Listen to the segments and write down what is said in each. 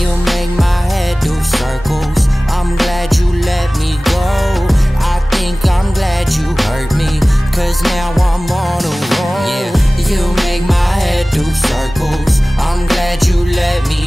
You make my head do circles. I'm glad you let me go. I think I'm glad you hurt me. Cause now I'm on a roll. Yeah, you make my head do circles. I'm glad you let me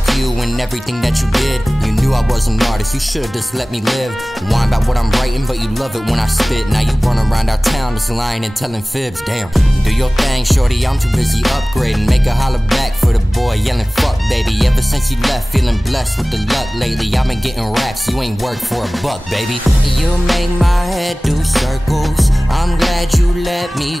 Everything that you did. You knew I was an artist, you should've just let me live. Whine about what I'm writing, but you love it when I spit. Now you run around our town just lying and telling fibs. Damn, do your thing, shorty. I'm too busy upgrading. Make a holler back for the boy yelling fuck, baby. Ever since you left, feeling blessed with the luck lately. I've been getting racks, you ain't worked for a buck, baby. You make my head do circles. I'm glad you let me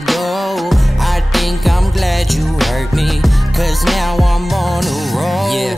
go. I think I'm glad you hurt me. Cause now I'm on a roll. Yeah,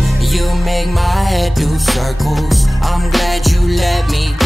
do circles. I'm glad you let me